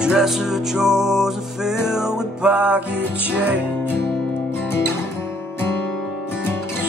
Dresser drawers are filled with pocket change.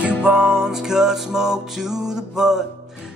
Coupons cut smoke to the butt.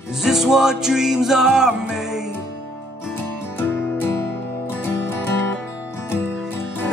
Is this what dreams are made?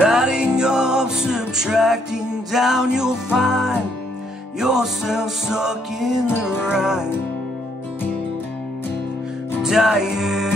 Adding up, subtracting down, you'll find yourself stuck in the ride. Diane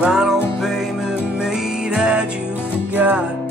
Final payment made, had you forgot?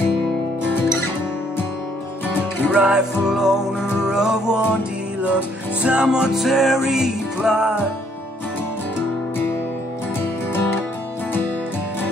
The rightful owner of one dealer's cemetery plot.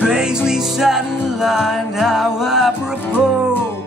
Paisley satin lined, how apropos.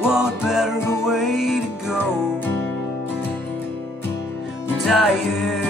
What better way to go? Diane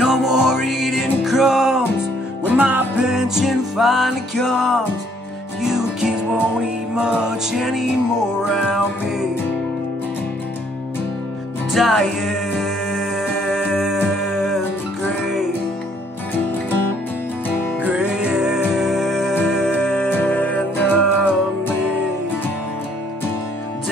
No more eating crumbs when my pension finally comes. You kids won't eat much anymore around me. Diane.